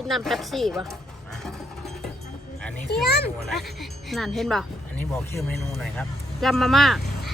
กินน้ำแป๊บซี่ป่ะอันนี้คือเมนูอะไร นั่นเห็นป่ะอันนี้บอกชื่อเมนูหน่อยครับยำมาม่า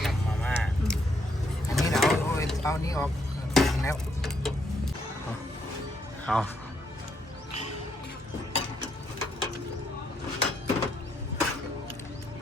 ยำมาม่า อันนี้เราเอาเอานี้ออกแล้ว เอา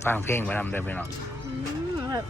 ฟังเพลงไปนำได้ไปเนาะอืมแบบ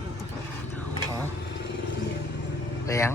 อ๋อไปยัง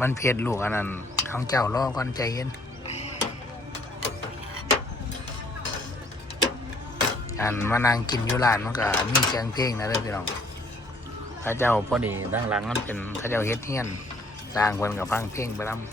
มันเผ็ดลูกอันนั้นของเจ้ารอก่อนใจเย็น อันมานั่งกินอยู่ร้านมันก็มีเสียงเพลงนะเด้อพี่น้องพระเจ้าพอดีด้านหลังมันเป็นพระเจ้าเฮ็ดเฮียนสร้างคนกับฟังเพลงไปนำ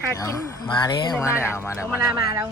ถ้ากินมาแล้วมาแล้วมาแล้วเอมาแล้วมาแล้ว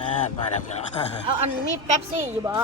อ่ามาแล้วพี่น้องเอาอันมีแป๊บซี่อยู่บ่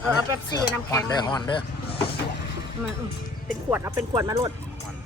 เออเอาแป๊บซี่น้ำฮ้อแข็นงเด้อฮ้อนเด้อ มันอืมเป็นขวดเอาเป็นขวดมาลดอน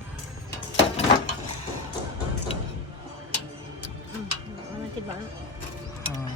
อืมเอามากินหวานอืม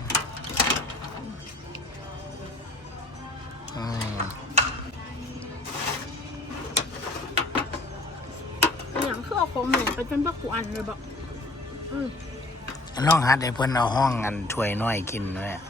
อืมอหย่างคือเอาของเหม็นไปจนบักกูอันเลยบอืมลองหัดให้เพิ่นเอาห้องกันช่วยน้อยกินด้วยอะ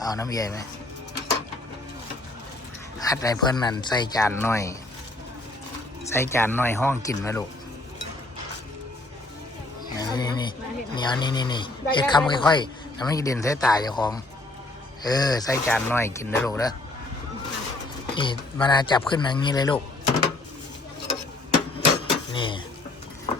เอาน้ำใหญ่ไหม หัดให้เพิ่อนนั่นใส่จานน้อย ใส่จานน้อยห้องกินไหมลูกนี่นี่นี่เอานี่นี่นี่เฮ็ดคำค่อยๆทำให้กินใส่ตาเจ้าของ เออ ใส่จานน้อยกินได้ลูกเด้อนี่มานาจับขึ้นมาอย่างนี้เลยลูก นี่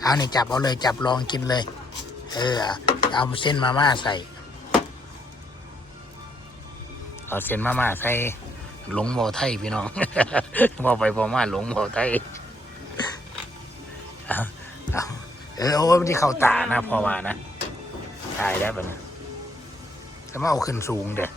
เอานี่จับเอาเลยจับลองกินเลย เออ เอาเส้นมาม่าใส่ เอาเส้นมาม่าใส่ หลงบ่อไทยพี่น้องบ่ไปบ่มาหลงบ่อไทยเอาเอาเออโอ้ไม่ได้เข้าตานะพอว่านะตายแล้วแบบนี้จะมาเอาขึ้นสูงเด้อ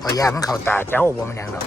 พอยามันเข้าตาเจ้าบ่มันหยังดอก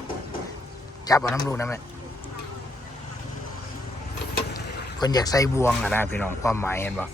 จับเอาน้ำลูกนะแม่เพิ่นอยากใส่บวงอะนะพี่น้องความหมายเห็นบ่อ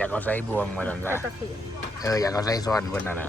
ยากเอาใส่บวงมาดันเอาละตะเกียบเอออยากเอาใส่ซ้อนเพิ่นน่ะนะ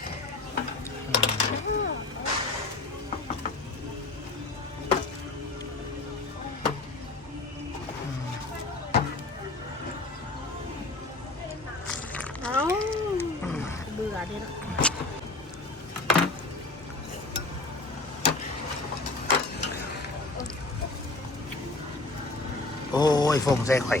โอ้ยฟงใส่ข่อย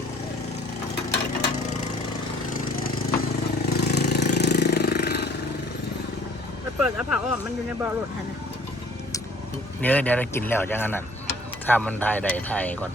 ไปเปิดเอาผักออกมันอยู่ในบ่อรถฮะนะเนื้อเดี๋ยวเรากินแล้วจังอันนั้นถ้ามันทายใดทายก่อน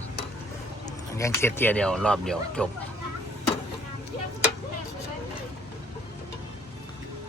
ยังเสียเทียเดียวรอบเดียวจบ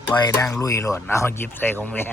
ไว้นั่งลุยโหลดเอาหยิบใส่ของแม่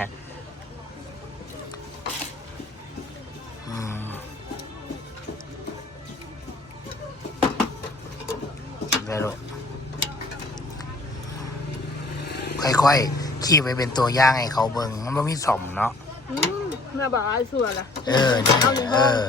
ค่อยๆขี่ไปเป็นตัวอย่างให้เขาเบิงมันไม่มีสมเนาะอืมแม่บอกไอ้ชัวร์ล่ะเออนี่เอาในเอห้องอ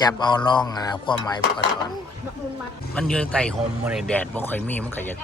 จับเอาล่องอะนะความหมายพอตอนมันมามันอยืนไต่โฮมมันในแดดบ่ค่อยมีมันก็อยาก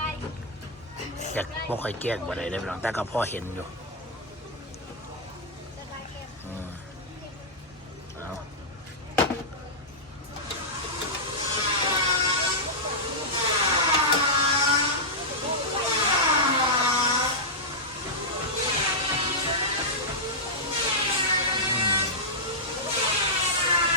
อยากบ่ค่อยแก้กบ่ได้เด้อพี่น้องแต่ก็พอเห็นอยู่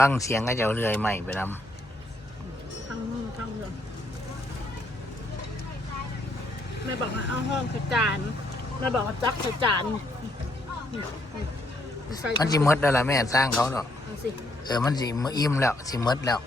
ฟังเสียงก็จะเอาเรื่อยใหม่ไปนำทั้งห้องทั้งเรื่องแม่บอกว่าเอาห้องใส่จานแม่บอกว่าจักใส่จานนี่นี่นี่ใส่มันสิหมดแล้วล่ะแม่สร้างเขาเนาะเอาสิเออมันสิอิ่มแล้วสิหมดแล้ว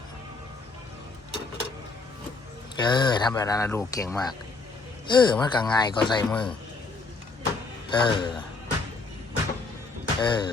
เออทำแบบนั้นนะลูกเก่งมาก เออ มันก็ง่ายก็ใส่มือ เออ เออ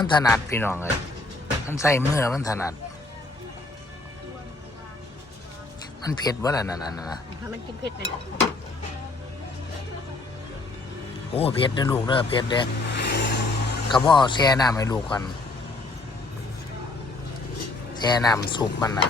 มันถนัดพี่น้องเลยมันใส่มือแล้วมันถนัด มันเผ็ดวะล่ะนั่นน่ะนะให้มันกินเผ็ดหน่อยโอ้เผ็ดนะลูกเด้อเผ็ดเด้อกระเพาะแช่น้ำให้ลูกก่อนแช่น้ำซุปมันน่ะ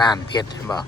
น้ำเผ็ดเห็นบ่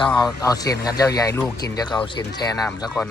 ต้องเอาเอาเส้นกันเจ้าใหญ่ลูกกินจะเอาเส้นแช่น้ำซะก่อน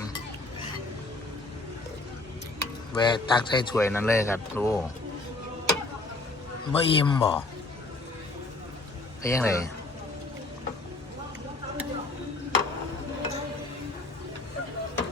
แวะตักใส่ถ้วยนั่นเลยครับลูกบ่อิ่มบ่ไปยังไง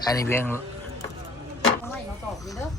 อันนี้เพียง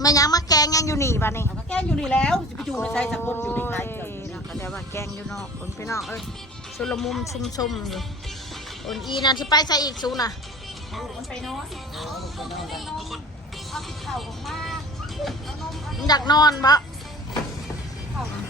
แม่ยังมาแกงยังอยู่นี่บ้านี่ก็แก้อยู่นี่แล้วจะไปอยู่ในใส่สักคนอยู่ในใครเกิดเนาะก็แต่ว่าแกงอยู่นอกคนพี่น้องเอ้ยชุลมุมซุ่มๆอยู่ คนอีนั่นที่ไปใส่อีกซูน่ะมันไปนอนมันอยากนอนปะ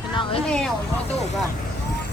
พี่น้องเอ้ยแมวมาตู้ป่ะ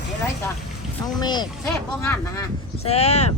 เห็นไรจ้ะน้องเมฆแซ่บบ่หันนะฮะแซ่บ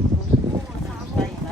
ไปไป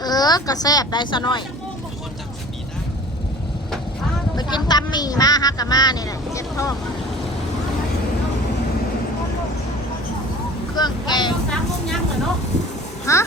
เออกระแซ่บได้ซะหน่อย ไปกินตำหมี่มาฮักกะมาเนี่ยแหละเจ็บท้อง เครื่องแกงสามโมงยังเลยเนาะฮะ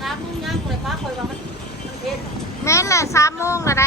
สามโมงยังเลยป้าคอยว่ามันมันเผ็ดแม่นแหละสามโมงละได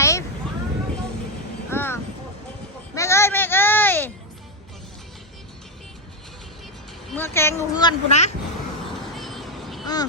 เออแม่เอ้ยแม่เอ้ยเมื่อแกงอยู่เฮือนพูนะเออ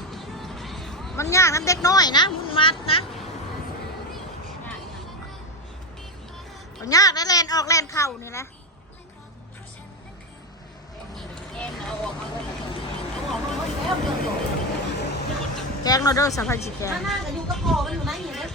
มันยากน้ำเด็กน้อยนะมุนมัดนะมันยากได้แลนออกแลนเข่านี่แหละ แกงเราเด้อสะพายจิแกงมานั่งกันอยู่กับพ่อมันอยู่ไหนอยู่เนี่ย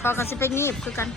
ขอกันสิไปงีบคือกัน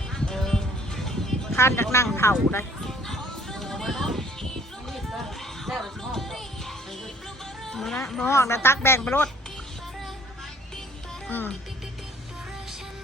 ทานจากนั่งเผาได้แล้วสิห้องมาละบ่ห้องนะตักแบ่งไปรดอืม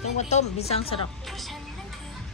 ต้องมาต้มพี่สังสะดอก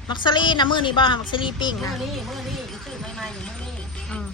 มักซารีนะมือนี่บ่ฮะมักซารีปิ้งมื้นะอนี้มื้อนี้ชื่อใหม่ๆอยู่มื้อนี้อืม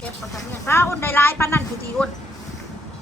เก็บมาทำเนี่ยถ้าอุ่นได้ลายปานนั่นผู้ทีอุ่น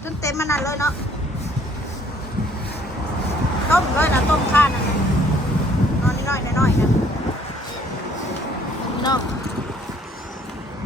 จนเต็มมันนั่นเลยเนาะต้มเลยนะต้มข้านั่นน่ะนอนนิดหน่อยน้อยๆนะพี่น้อง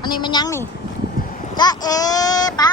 อันนี้มันยังนี่จะเอป้า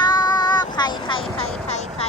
ไข่ไข่ไข่ไข่ไข่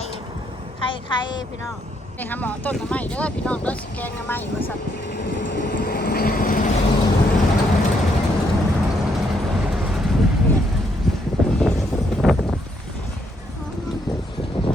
ไข่ไข่พี่น้องนี่ค่ะหมอต้นทำไมเด้อพี่น้องเด้อสิแกงทำไมมาสั่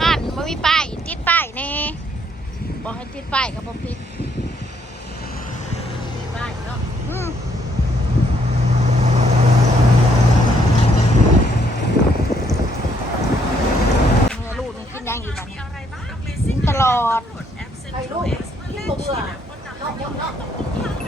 หันมามีป้ายติดป้าย แน่บอกให้ติดป้ายกับบอกติดบ้านเนาะอืมเมื่อลูกมันกินยังอยู่แบบนี้กินตลอดใครลูกกินบ่เบื่อเนาะเนาะ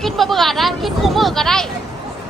กินบะเบื่อได้กินคู่มือก็ได้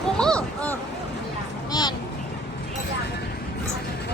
คู่มือเออแม่น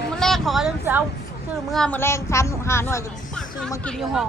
มื้อแรกขอจะเอาซื้อเมื่อมื้อแรงชั้นหาหน่วยจะ ซื้อมากินอยู่ห้อง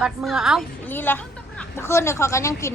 บัดเมื่อเอ้านี่แหละเมื่อคืนเนี่ยเขาก็ยังกิน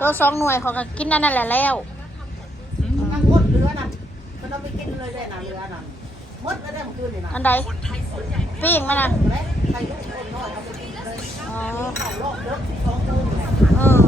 ตัวสองหน่วยเขาก็กินนั่นนั่นแหละแล้วยังหมดเรือน่ะมันเอาไปกินเลยได้น่ะเรือน่ะหมดแล้วได้เมื่อคืนนี่น่ะอันใดปิ้งมันนะใครลูกคนน้อยเอาไปกินเลยอ๋อข้าวรอบเด้อสองโมงนี่แหละเออ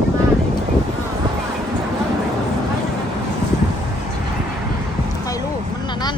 ไข่ลูกมันน่ะนั่น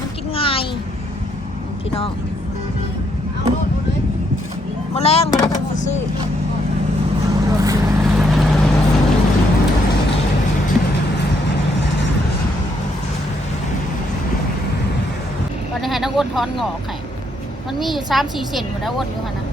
มันกินง่ายพี่น้อง เอาโลดเอาเลย แมาแรงไปแล้วกันซื้อวันนี้ให้นักอ้วนทอนงอกไข่มันมีอยู่สามสี่เซนหมดแล้วอ้วนอยู่ค่ะนะ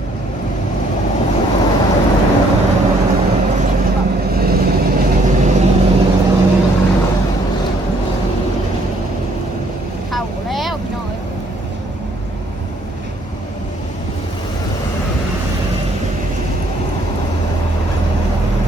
เข่าแล้วพี่น้องเอ้ย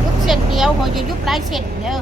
ยุบ เส้ยวเขาจะยุบหลายเส้นเด้อ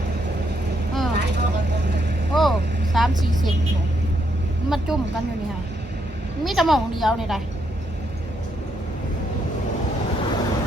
เออโอ้สามสี่เส้นมันมาจุ่มกันอยู่นี่ค่ะมีแตะมองเดียวนี่ได้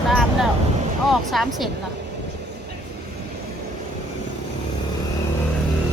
ตามแล้วออกสามเส้นละ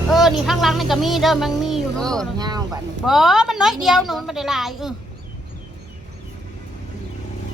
เออ นี่ข้างล่างนี่ก็มีเด้อมันมีอยู่เอนู่อนเงาบัดนี้บ่มันน้อยเดียวหนูมันได้หลายเออ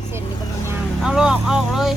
เส้นนี่ก็มันเงาเอาลอกออกเลย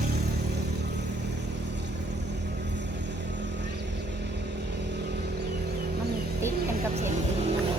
มันติด กันกับเส้น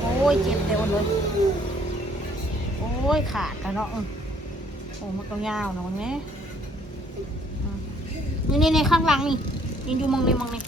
โอ้ยเจ็บเต็มเลยโอ้ยขาดกันเนาะอืมโอ้มันก็ยาวเนาะมันแม่อืมนี่นี่ในข้างหลังนี่นี่อยู่มองนี่มองนี่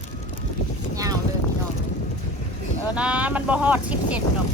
เงาเลยเนาะเออนะมันบ่ฮอดสิบเจ็ดดอก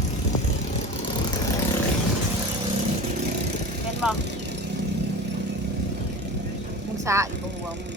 บอกมึงซาอีกบ่หัวมึง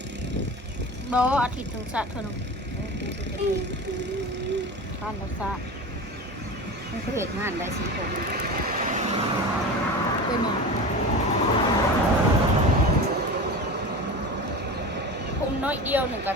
บออาทิตย์ถึงสะเท่านึงบ้านรักษา มึงก็เห็นงานได้สิผมเป็นหยังผมน้อยเดียวหนึ่งก็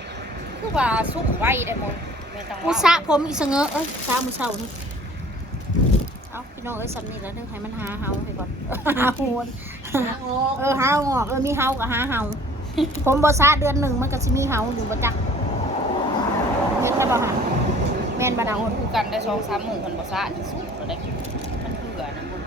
คือว่าสุกไว้ได้หมดไม่ต้องกูสะผมอีเสงอเอ้ยสะมือเช้านี่เอาพี่น้องเอ้ยสำนีแล้วเนึงให้มันหาเฮาให้ก่อนหาโหนโอ้เออหาเอาออกเออมีเฮากับหาเฮาผมบ่ซะเดือนหนึ่งมันก็สิมีเฮาอยู่บ่จักเฮ็ดแล้วบ่หาแม่ นบ่ดาวคนคู่กันได้สองสามหมื่นคนบ่ซาที่สุดก็ได้มันเบื่อนะมึง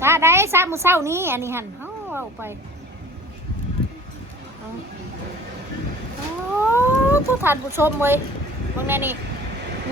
ซะได้ซะมื้อเช้านี้อันนี้หั่นเฮาเอาไปเอาโอ้ทุกท่านผู้ชมเว้ยเบิ่งแน่นี่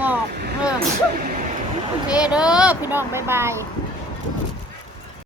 งอกเออโอเคเด้อพี่น้องบ๊ายบาย